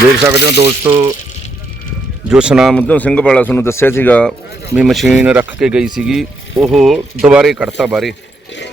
ਦੇਖ ਸਕਦੇ ਹੋ ਦੋਸਤੋ, ਜੋ ਸਨਾਮ ਉਦਮ ਸਿੰਘ ਵਾਲਾ ਤੁਹਾਨੂੰ ਦੱਸਿਆ ਸੀਗਾ ਵੀ ਮਸ਼ੀਨ ਰੱਖ ਕੇ ਗਈ ਸੀਗੀ, ਉਹ ਦੁਬਾਰੇ ਕੱਢਤਾ ਬਾਰੇ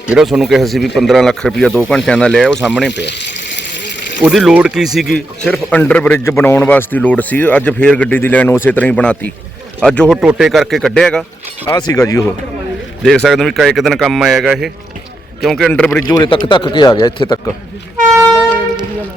ਜਿਹੜਾ ਤੁਹਾਨੂੰ ਕਿਹਾ ਸੀ ਵੀ 15 ਲੱਖ ਰੁਪਇਆ 2 ਘੰਟਿਆਂ ਦਾ ਲਿਆ ਉਹ ਸਾਹਮਣੇ ਪਿਆ। ਉਹਦੀ ਲੋਡ ਕੀ ਸੀਗੀ? ਸਿਰਫ ਅੰਡਰ ਬ੍ਰਿਜ ਬਣਾਉਣ ਵਾਸਤੇ ਲੋਡ ਸੀ। ਅੱਜ ਫੇਰ ਗੱਡੀ ਦੀ ਲਾਈਨ ਉਸੇ ਤਰ੍ਹਾਂ ਹੀ ਬਣਾਤੀ। ਅੱਜ ਉਹ ਟੋਟੇ ਕਰਕੇ ਕੱਢਿਆਗਾ। ਆ ਸੀਗਾ ਜੀ ਉਹ। ਦੇਖ ਸਕਦੇ ਹੋ ਵੀ ਕਾਇਕ ਦਿਨ ਕੰਮ ਆਏਗਾ ਇਹ। ਕਿਉਂਕਿ ਅੰਡਰ ਬ੍ਰਿਜ ਉਰੇ ਤੱਕ ਧੱਕ ਕੇ ਆ ਗਿਆ, ਇੱਥੇ ਤੱਕ।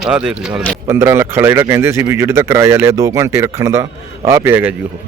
ਆਹ ਦੇਖ ਸਕਦੇ 15 ਲੱਖ ਵਾਲਾ ਜਿਹੜਾ ਕਹਿੰਦੇ ਸੀ ਵੀ ਜਿਹੜੇ ਦਾ ਕਿਰਾਇਆ ਲਿਆ 2 ਘੰਟੇ ਰੱਖਣ ਦਾ, ਆਹ ਪਿਆ ਹੈਗਾ ਜੀ ਉਹ।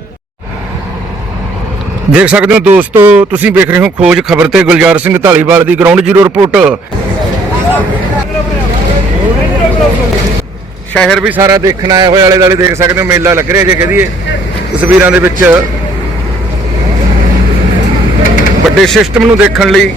ਦੇਖ ਸਕਦੇ ਹੋ ਦੋਸਤੋ, ਤੁਸੀਂ ਵੇਖ ਰਹੇ ਹੋ ਖੋਜ ਖਬਰ ਤੇ ਗੁਲਜ਼ਾਰ ਸਿੰਘ ਢਾਲੀਵਾਲ ਦੀ ਗਰਾਊਂਡ ਜ਼ੀਰੋ ਰਿਪੋਰਟ ਸ਼ਹਿਰ ਵੀ ਸਾਰਾ ਦੇਖਣ ਆਇਆ ਹੋਇਆ, ਆਲੇ ਦਾਲੇ ਦੇਖ ਸਕਦੇ ਹੋ, ਮੇਲਾ ਲੱਗ ਰਿਹਾ ਜੇ ਕਹਦੀਏ ਤਸਵੀਰਾਂ ਦੇ ਵਿੱਚ ਵੱਡੇ ਸਿਸਟਮ ਨੂੰ ਦੇਖਣ ਲਈ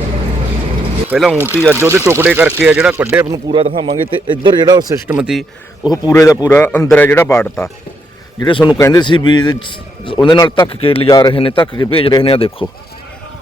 ਪਹਿਲਾਂ ਊਂਤੀ ਅੱਜ ਉਹਦੇ ਟੁਕੜੇ ਕਰਕੇ ਆ ਜਿਹੜਾ ਕੱਢਿਆ ਨੂੰ ਪੂਰਾ ਦਿਖਾਵਾਂਗੇ। ਤੇ ਇੱਧਰ ਜਿਹੜਾ ਉਹ ਸਿਸਟਮ ਸੀ, ਉਹ ਪੂਰੇ ਦਾ ਪੂਰਾ ਅੰਦਰ ਹੈ ਜਿਹੜਾ ਬਾੜਤਾ। ਜਿਹੜੇ ਤੁਹਾਨੂੰ ਕਹਿੰਦੇ ਸੀ ਵੀ ਉਹਦੇ ਨਾਲ ਧੱਕ ਕੇ ਲਿਜਾ ਰਹੇ ਨੇ, ਧੱਕ ਕੇ ਭੇਜ ਰਹੇ ਨੇ ਆ ਦੇਖੋ।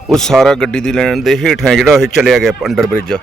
ਉਹ ਸਾਰਾ ਗੱਡੀ ਦੀ ਲੈਣ ਦੇ ਹੇਠਾਂ ਜਿਹੜਾ ਉਹ ਚਲਿਆ ਗਿਆ ਅੰਡਰ ਬ੍ਰਿਜ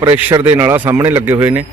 ਪ੍ਰੈਸ਼ਰ ਦੇ ਨਾਲ ਆ ਸਾਹਮਣੇ ਲੱਗੇ ਹੋਏ ਨੇ।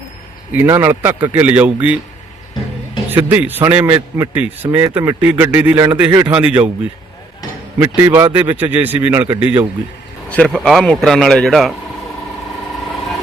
ਇਹਨਾਂ ਨਾਲ ਧੱਕ ਕੇ ਲਿਜਾਊਗੀ, ਸਿੱਧੀ ਸਣੇ ਮੇ- ਮਿੱਟੀ, ਸਮੇਤ ਮਿੱਟੀ ਗੱਡੀ ਦੀ ਲੈਣ ਦੇ ਹੇਠਾਂ ਦੀ ਜਾਊਗੀ। ਮਿੱਟੀ ਬਾਅਦ ਦੇ ਵਿੱਚ ਜੀਸੀਬੀ ਨਾਲ ਕੱਢੀ ਜਾਊਗੀ। ਸਿਰਫ ਆਹ ਮੋਟਰਾਂ ਨਾਲ ਹੈ ਜਿਹੜਾ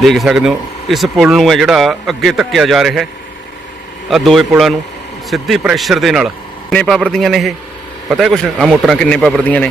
ਦੇਖ ਸਕਦੇ ਹੋ ਇਸ ਪੁਲ ਨੂੰ ਹੈ ਜਿਹੜਾ ਅੱਗੇ ਧੱਕਿਆ ਜਾ ਰਿਹਾ ਹੈ। ਆ ਦੋਏ ਪੁਲਾਂ ਨੂੰ ਸਿੱਧੀ ਪ੍ਰੈਸ਼ਰ ਦੇ ਨਾਲ। ਕਿੰਨੇ ਪਾਵਰ ਦੀਆਂ ਨੇ ਇਹ? ਪਤਾ ਹੈ ਕੁਛ? ਆ ਮੋਟਰਾਂ ਕਿੰਨੇ ਪਾਵਰ ਦੀਆਂ ਨੇ?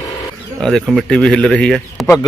ਆ ਦੇਖੋ ਮਿੱਟੀ ਵੀ ਹਿੱਲ ਰਹੀ ਹੈ। ਪੱਗ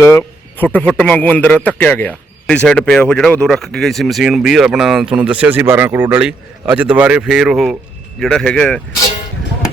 ਫੁੱਟ ਫੁੱਟ ਵਾਂਗੂ ਅੰਦਰ ਧੱਕਿਆ ਗਿਆ। ਇਸ ਸਾਈਡ ਪਿਆ ਉਹ ਜਿਹੜਾ ਉਦੋਂ ਰੱਖ ਕੇ ਗਈ ਸੀ ਮਸ਼ੀਨ ਵੀ ਆਪਣਾ ਤੁਹਾਨੂੰ ਦੱਸਿਆ ਸੀ 12 ਕਰੋੜ ਵਾਲੀ। ਅੱਜ ਦੁਬਾਰੇ ਫੇਰ ਉਹ ਜਿਹੜਾ ਹੈਗਾ ਹੈ,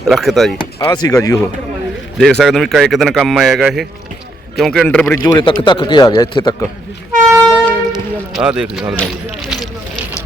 ਰੱਖਤਾ ਜੀ। ਆ ਸੀਗਾ ਜੀ ਉਹ। ਦੇਖ ਸਕਦੇ ਹੋ ਵੀ ਕਾ ਇੱਕ ਦਿਨ ਕੰਮ ਆਏਗਾ ਇਹ। ਕਿਉਂਕਿ ਅੰਡਰ ਬ੍ਰਿਜ ਉਰੇ ਤੱਕ ਧੱਕ ਕੇ ਆ ਗਿਆ, ਇੱਥੇ ਤੱਕ। ਆਹ ਦੇਖ ਸਕਦੇ ਹੋ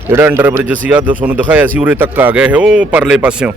ਜਿਹੜਾ ਅੰਡਰ ਬ੍ਰਿਜ ਸੀ ਆ ਤੁਹਾਨੂੰ ਦਿਖਾਇਆ ਸੀ, ਉਰੇ ਤੱਕ ਆ ਗਿਆ ਇਹ, ਉਹ ਪਰਲੇ ਪਾਸਿਓਂ।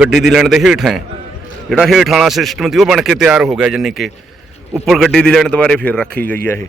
ਗੱਡੀ ਦੀ ਲੈਣ ਦੇ ਹੇਠ ਹੈ। ਜਿਹੜਾ ਹੇਠ ਵਾਲਾ ਸਿਸਟਮ ਸੀ, ਉਹ ਬਣ ਕੇ ਤਿਆਰ ਹੋ ਗਿਆ ਜਾਨੀ ਕਿ ਉੱਪਰ ਗੱਡੀ ਦੀ ਲੈਣ ਦੁਬਾਰੇ ਫੇਰ ਰੱਖੀ ਗਈ ਆ ਇਹ।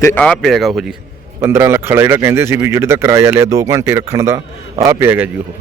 ਤੇ ਆਹ ਪਿਆਗਾ ਉਹ ਜੀ 15 ਲੱਖ ਵਾਲਾ ਜਿਹੜਾ ਕਹਿੰਦੇ ਸੀ ਵੀ ਜਿਹੜੇ ਦਾ ਕਿਰਾਇਆ ਲਿਆ 2 ਘੰਟੇ ਰੱਖਣ ਦਾ, ਆਹ ਪਿਆਗਾ ਜੀ ਉਹ।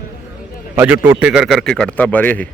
ਅੱਜ ਟੋਟੇ ਕਰ ਕਰਕੇ ਕੱਢਤਾ ਬਾਰੇ ਇਹ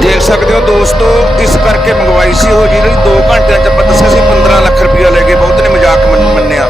ਦੇਖ ਸਕਦੇ ਹੋ ਦੋਸਤੋ, ਇਸ ਕਰਕੇ ਮੰਗਵਾਈ ਸੀ ਉਹ ਜਿਹੜੀ 2 ਘੰਟਿਆਂ ਚ ਆਪਾਂ ਦੱਸਿਆ ਸੀ 15 ਲੱਖ ਰੁਪਇਆ ਲੈ ਕੇ ਬਹੁਤ ਨੇ ਮਜ਼ਾਕ ਮੰਨਿਆ।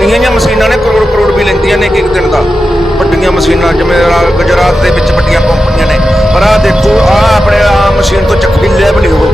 ਇਹੀਆਂ ਜਿਹੀਆਂ ਮਸ਼ੀਨਾਂ ਨੇ ਕਰੋੜ ਕਰੋੜ ਵੀ ਲੈਂਦੀਆਂ ਨੇ ਇੱਕ ਇੱਕ ਦਿਨ ਦਾ। ਵੱਡੀਆਂ ਮਸ਼ੀਨਾਂ, ਜਿਵੇਂ ਗੁਜਰਾਤ ਦੇ ਵਿੱਚ ਵੱਡੀਆਂ ਕੰਪਨੀਆਂ ਨੇ। ਪਰ ਆਹ ਦੇਖੋ, ਆਹ ਆਪਣੇ ਆ ਮਸ਼ੀਨ ਤੋਂ ਚੱਕ ਵੀ ਨਹੀਂ ਉਹ।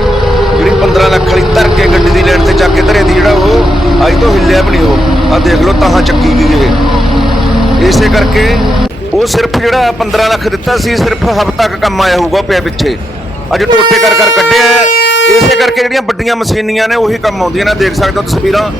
ਜਿਹੜੀ 15 ਲੱਖ ਵਾਲੀ ਧਰ ਕੇ ਗੱਡੀ ਦੀ ਲੈਣ ਤੇ ਚੱਕ ਕੇ ਧਰੇ ਦੀ ਜਿਹੜਾ ਉਹ, ਅੱਜ ਤੋਂ ਹਿੱਲਿਆ ਵੀ ਨਹੀਂ ਉਹ। ਆਹ ਦੇਖ ਲਓ, ਤਾਹਾਂ ਚੱਕੀ ਗਈ ਇਹ। ਇਸੇ ਕਰਕੇ ਉਹ ਸਿਰਫ ਜਿਹੜਾ 15 ਲੱਖ ਦਿੱਤਾ ਸੀ, ਸਿਰਫ ਹਫ਼ਤਾ ਕੁ ਕੰਮ ਆਇਆ ਹੋਊਗਾ ਪਿਆ ਪਿੱਛੇ। ਅੱਜ ਟੋਟੇ ਕਰ ਕਰ ਕੱਢਿਆ ਹੈ। ਇਸੇ ਕਰਕੇ ਜਿਹੜੀਆਂ ਵੱਡੀਆਂ ਮਸ਼ੀਨੀਆਂ ਨੇ ਉਹੀ ਕੰਮ ਆਉਂਦੀਆਂ ਨੇ। ਦੇਖ ਸਕਦੇ ਹੋ ਤਸਵੀਰਾਂ।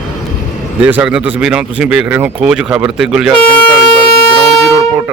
ਦੇਖ ਸਕਦੇ ਹੋ ਤਸਵੀਰਾਂ। ਤੁਸੀਂ ਵੇਖ ਰਹੇ ਹੋ ਖੋਜ ਖਬਰ ਤੇ ਗੁਲਜ਼ਾਰ ਸਿੰਘ ਢਾਲੀਵਾਲ ਦੀ ਗਰਾਊਂਡ ਜ਼ੀਰੋ ਰਿਪੋਰਟ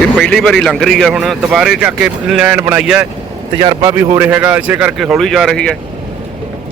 ਇਹ ਪਹਿਲੀ ਵਾਰੀ ਲੰਘ ਰਹੀ ਹੈ ਹੁਣ। ਦੁਬਾਰੇ ਚੱਕ ਕੇ ਲਾਈਨ ਬਣਾਈ ਹੈ। ਤਜਰਬਾ ਵੀ ਹੋ ਰਿਹਾ ਹੈਗਾ। ਇਸੇ ਕਰਕੇ ਹੌਲੀ ਜਾ ਰਹੀ ਹੈ।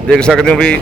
ਦੇਖ ਸਕਦੇ ਹੋ ਵੀ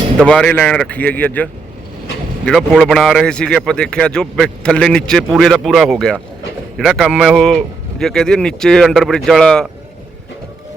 ਦੁਬਾਰੇ ਲਾਈਨ ਰੱਖੀ ਹੈਗੀ ਅੱਜ। ਜਿਹੜਾ ਪੁਲ ਬਣਾ ਰਹੇ ਸੀਗੇ, ਆਪਾਂ ਦੇਖਿਆ ਜੋ ਬਿ- ਥੱਲੇ ਨੀਚੇ ਪੂਰੇ ਦਾ ਪੂਰਾ ਹੋ ਗਿਆ। ਜਿਹੜਾ ਕੰਮ ਹੈ ਉਹ ਜੇ ਕਹਦੀ ਨੀਚੇ ਅੰਡਰ ਬ੍ਰਿਜ ਵਾਲਾ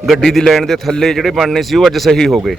ਗੱਡੀ ਦੀ ਲਾਈਨ ਦੇ ਥੱਲੇ ਜਿਹੜੇ ਬਣਨੇ ਸੀ, ਉਹ ਅੱਜ ਸਹੀ ਹੋ ਗਏ।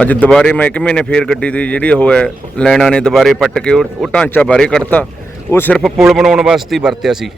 ਅੱਜ ਦੁਬਾਰੇ ਮਹਿਕਮੇ ਨੇ ਫੇਰ ਗੱਡੀ ਦੀ ਜਿਹੜੀ ਉਹ ਹੈ, ਲਾਈਨਾਂ ਨੇ ਦੁਬਾਰੇ ਪੱਟ ਕੇ ਉਹ ਉਹ ਢਾਂਚਾ ਬਾਰੇ ਕੱਢਤਾ। ਉਹ ਸਿਰਫ ਪੁਲ ਬਣਾਉਣ ਵਾਸਤੇ ਹੀ ਵਰਤਿਆ ਸੀ।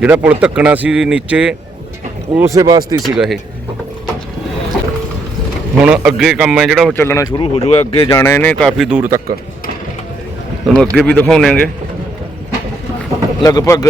ਜਿਹੜਾ ਪੁਲ ਧੱਕਣਾ ਸੀ ਨੀਚੇ, ਉਸੇ ਵਾਸਤੇ ਸੀਗਾ ਇਹ। ਹੁਣ ਅੱਗੇ ਕੰਮ ਹੈ ਜਿਹੜਾ ਉਹ ਚੱਲਣਾ ਸ਼ੁਰੂ ਹੋ ਜਾਊਗਾ, ਅੱਗੇ ਜਾਣਾ ਇਹਨੇ ਕਾਫੀ ਦੂਰ ਤੱਕ। ਤੁਹਾਨੂੰ ਅੱਗੇ ਵੀ ਦਿਖਾਉਣੇਗੇ ਲਗਭਗ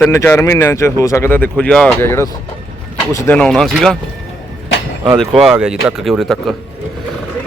3-4 ਮਹੀਨਿਆਂ ਚ ਹੋ ਸਕਦਾ, ਦੇਖੋ ਜੀ ਆ ਆ ਗਿਆ ਜਿਹੜਾ ਉਸ ਦਿਨ ਆਉਣਾ ਸੀਗਾ। ਆ ਦੇਖੋ ਆ ਗਿਆ ਜੀ ਤੱਕ ਕੇ ਉਰੇ ਤੱਕ।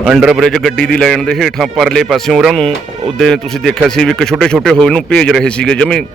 ਅੰਡਰ ਬ੍ਰਿਜ ਗੱਡੀ ਦੀ ਲਾਈਨ ਦੇ ਹੇਠਾਂ ਪਰਲੇ ਪਾਸਿਓਂ ਉਹਨਾਂ ਨੂੰ ਉਹਦੇ ਤੁਸੀਂ ਦੇਖਿਆ ਸੀ ਵੀ ਇੱਕ ਛੋਟੇ ਛੋਟੇ ਹੋਏ ਨੂੰ ਭੇਜ ਰਹੇ ਸੀਗੇ, ਜਮੀ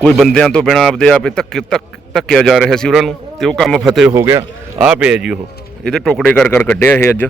ਕੋਈ ਬੰਦਿਆਂ ਤੋਂ ਬਿਨਾਂ ਆਪਦੇ ਆਪੇ ਧੱਕੇ, ਧੱਕ, ਧੱਕਿਆ ਜਾ ਰਿਹਾ ਸੀ ਉਹਨਾਂ ਨੂੰ, ਤੇ ਉਹ ਕੰਮ ਫਤਿਹ ਹੋ ਗਿਆ। ਆ ਪਿਆ ਜੀ ਉਹ। ਇਹਦੇ ਟੁਕੜੇ ਕਰ ਕਰ ਕੱਢਿਆ ਇਹ ਅੱਜ।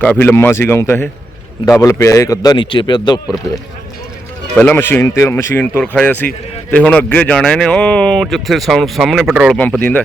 ਕਾਫੀ ਲੰਮਾ ਸੀਗਾ ਊਂ ਤਾਂ ਇਹ। ਡਬਲ ਪਿਆ ਇੱਕ, ਅੱਧਾ ਨੀਚੇ ਪਿਆ, ਅੱਧਾ ਉੱਪਰ ਪਿਆ। ਪਹਿਲਾਂ ਮਸ਼ੀਨ ਤੇ, ਮਸ਼ੀਨ ਤੋਂ ਰਖਾਇਆ ਸੀ ਤੇ ਹੁਣ ਅੱਗੇ ਜਾਣਾ ਇਹਨੇ, ਉਹ ਜਿੱਥੇ ਸਾਹਮ- ਸਾਹਮਣੇ ਪੈਟਰੋਲ ਪੰਪ ਦਿੰਦਾ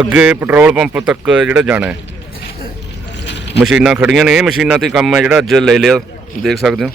ਅੱਗੇ ਪੈਟਰੋਲ ਪੰਪ ਤੱਕ ਜਿਹੜਾ ਜਾਣਾ ਹੈ। ਮਸ਼ੀਨਾਂ ਖੜੀਆਂ ਨੇ, ਇਹ ਮਸ਼ੀਨਾਂ ਤੇ ਕੰਮ ਹੈ ਜਿਹੜਾ ਅੱਜ ਲੈ ਲਿਆ। ਦੇਖ ਸਕਦੇ ਹੋ।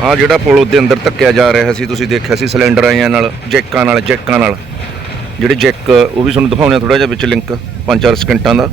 ਆ ਜਿਹੜਾ ਪੁਲ ਉਹਦੇ ਅੰਦਰ ਧੱਕਿਆ ਜਾ ਰਿਹਾ ਸੀ, ਤੁਸੀਂ ਦੇਖਿਆ ਸੀ ਸਿਲੰਡਰ ਆਈਆਂ ਨਾਲ, ਜੈਕਾਂ ਨਾਲ ਜੈਕਾਂ ਨਾਲ। ਜਿਹੜੇ ਜੈਕ, ਉਹ ਵੀ ਤੁਹਾਨੂੰ ਦਿਖਾਉਣੇ ਥੋੜਾ ਜਿਹਾ ਵਿੱਚ ਲਿੰਕ 5-4 ਸਕਿੰਟਾਂ ਦਾ,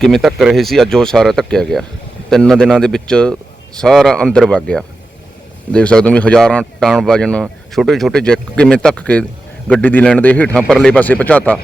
ਕਿਵੇਂ ਧੱਕ ਰਹੇ ਸੀ, ਅੱਜ ਉਹ ਸਾਰਾ ਧੱਕਿਆ ਗਿਆ। ਤਿੰਨ ਦਿਨਾਂ ਦੇ ਵਿੱਚ ਸਾਰਾ ਅੰਦਰ ਵਗ ਗਿਆ। ਦੇਖ ਸਕਦੇ ਹੋ ਵੀ ਹਜ਼ਾਰਾਂ ਟਨ ਵਜਨ ਛੋਟੇ ਛੋਟੇ ਜੈਕ ਕਿਵੇਂ ਧੱਕ ਕੇ ਗੱਡੀ ਦੀ ਲੈਣ ਦੇ ਹੇਠਾਂ ਪਰਲੇ ਪਾਸੇ ਪਹੁੰਚਾਤਾ।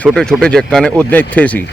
ਛੋਟੇ ਛੋਟੇ ਜੈਕਾਂ ਨੇ ਉਦੋਂ ਇੱਥੇ ਸੀ।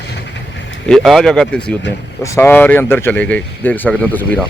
ਇਹ ਆ ਜਗ੍ਹਾ ਤੇ ਸੀ ਉਦੋਂ ਸਾਰੇ ਅੰਦਰ ਚਲੇ ਗਏ। ਦੇਖ ਸਕਦੇ ਹੋ ਤਸਵੀਰਾਂ।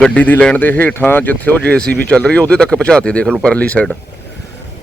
ਗੱਡੀ ਦੀ ਲੈਣ ਦੇ ਹੇਠਾਂ ਜਿੱਥੇ ਉਹ ਜੀਸੀਬੀ ਚੱਲ ਰਹੀ ਉਹਦੇ ਤੱਕ ਪਹੁੰਚਾਤੇ, ਦੇਖ ਲਓ ਪਰਲੀ ਸਾਈਡ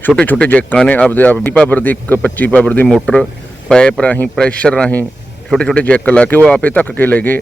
ਛੋਟੇ ਛੋਟੇ ਜੈਕਾਂ ਨੇ ਆਪਦੇ ਆਪ 20 ਪਾਵਰ ਦੀ ਇੱਕ 25 ਪਾਵਰ ਦੀ ਮੋਟਰ ਪਾਈਪ ਰਾਹੀਂ, ਪ੍ਰੈਸ਼ਰ ਰਾਹੀਂ ਛੋਟੇ ਛੋਟੇ ਜੈਕ ਲਾ ਕੇ ਉਹ ਆਪੇ ਧੱਕ ਕੇ ਲੈ ਗਏ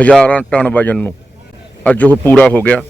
ਹਜ਼ਾਰਾਂ ਟਨ ਵਜਨ ਨੂੰ। ਅੱਜ ਉਹ ਪੂਰਾ ਹੋ ਗਿਆ।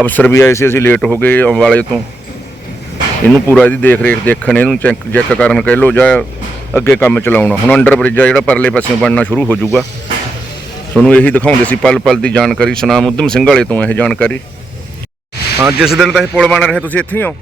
ਅਫਸਰ ਵੀ ਆਏ ਸੀ, ਅਸੀਂ ਲੇਟ ਹੋ ਗਏ ਅੰਬਾਲੇ ਤੋਂ। ਇਹਨੂੰ ਪੂਰਾ ਇਹਦੀ ਦੇਖ ਰੇਖ ਦੇਖਣ, ਇਹਨੂੰ ਚੈੱਕ ਚੈੱਕ ਕਰਨ ਕਹਿ ਲੋ ਜਾਂ ਅੱਗੇ ਕੰਮ ਚਲਾਉਣਾ। ਹੁਣ ਅੰਡਰ ਬ੍ਰਿਜ ਆ, ਜਿਹੜਾ ਪਰਲੇ ਪਾਸਿਓਂ ਬਣਨਾ ਸ਼ੁਰੂ ਹੋ ਜਾਊਗਾ। ਤੁਹਾਨੂੰ ਇਹੀ ਦਿਖਾਉਂਦੇ ਸੀ, ਪਲ ਪਲ ਦੀ ਜਾਣਕਾਰੀ। ਸੁਨਾਮ ਉਦਮ ਸਿੰਘ ਵਾਲੇ ਤੋਂ ਇਹ ਜਾਣਕਾਰੀ। ਹਾਂ, ਜਿਸ ਦਿਨ ਤਾਂ ਇਹ ਪੁਲ ਬਣ ਰਿਹਾ, ਤੁਸੀਂ ਇੱਥੇ ਹੀ ਹੋ?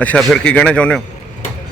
ਅੱਛਾ ਫਿਰ ਕੀ ਕਹਿਣਾ ਚਾਹੁੰਦੇ ਹੋ?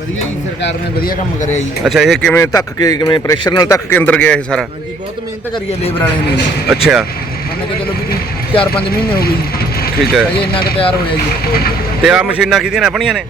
ਵਧੀਆ ਜੀ ਸਰਕਾਰ ਨੇ ਵਧੀਆ ਕੰਮ ਕਰਿਆ ਜੀ। ਅੱਛਾ ਇਹ ਕਿਵੇਂ ਧੱਕ ਕੇ ਕਿਵੇਂ ਪ੍ਰੈਸ਼ਰ ਨਾਲ ਧੱਕ ਕੇ ਅੰਦਰ ਗਿਆ ਇਹ ਸਾਰਾ? ਹਾਂਜੀ ਬਹੁਤ ਮਿਹਨਤ ਕਰੀ ਹੈ ਲੇਬਰ ਵਾਲਿਆਂ ਨੇ। ਜੀ। ਅੱਛਾ। ਮੰਨ ਕੇ ਚਲੋ ਵੀ 4-5 ਮਹੀਨੇ ਹੋ ਗਏ ਜੀ। ਠੀਕ ਹੈ। ਅਜੇ ਇੰਨਾ ਕੁ ਤਿਆਰ ਹੋਇਆ ਜੀ। ਤੇ ਆ ਮਸ਼ੀਨਾਂ ਕਿਹਦੀਆਂ ਨੇ ਆਪਣੀਆਂ ਨੇ?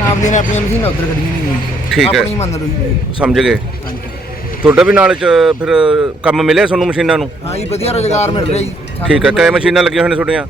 ਆਪ ਦੀਆਂ ਨੇ ਆਪਣੀਆਂ ਮਸ਼ੀਨਾਂ ਉੱਧਰ ਖੜੀਆਂ ਨੇ ਜੀ। ਠੀਕ ਹੈ। ਆਪਣੀ ਮੰਨ ਲਓ ਜੀ। ਸਮਝ ਗਏ। ਹਾਂਜੀ। ਤੁਹਾਡਾ ਵੀ ਨਾਲ ਚ ਫਿਰ ਕੰਮ ਮਿਲਿਆ ਤੁਹਾਨੂੰ ਮਸ਼ੀਨਾਂ ਨੂੰ? ਹਾਂ ਜੀ ਵਧੀਆ ਰੋਜ਼ਗਾਰ ਮਿਲ ਰਿਹਾ ਜੀ। ਠੀਕ ਹੈ ਕਈ ਮਸ਼ੀਨਾਂ ਲੱਗੀਆਂ ਹੋਈਆਂ ਨੇ ਤੁਹਾਡੀਆਂ?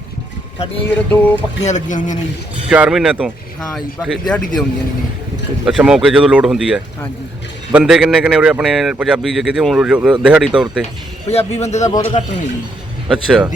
ਸਾਡੀਆਂ ਦੋ ਪੱਕੀਆਂ ਲੱਗੀਆਂ ਹੋਈਆਂ ਨੇ ਜੀ। 4 ਮਹੀਨਿਆਂ ਤੋਂ? ਹਾਂ ਜੀ ਬਾਕੀ ਦਿਹਾੜੀ ਤੇ ਆਉਂਦੀਆਂ ਨੇ ਜੀ। ਅੱਛਾ ਮੌਕੇ ਜਦੋਂ ਲੋਡ ਹੁੰਦੀ ਹੈ? ਹਾਂਜੀ। ਬੰਦੇ ਕਿੰਨੇ ਕਿੰਨੇ ਉਰੇ ਆਪਣੇ ਪੰਜਾਬੀ ਜੇ ਕਿਤੇ ਹੁਣ ਦਿਹਾੜੀ ਤੌਰ ਤੇ? ਪੰਜਾਬੀ ਬੰਦੇ ਤਾਂ ਬਹੁਤ ਘੱਟ ਨੇ ਜੀ। ਅੱਛਾ।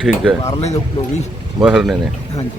ਠੀਕ ਹੈ। ਬਾਹਰਲੇ ਲੋਕ ਲੋਕ ਵੀ। ਬਾਹਰ ਨੇ ਨੇ। ਹਾਂਜੀ।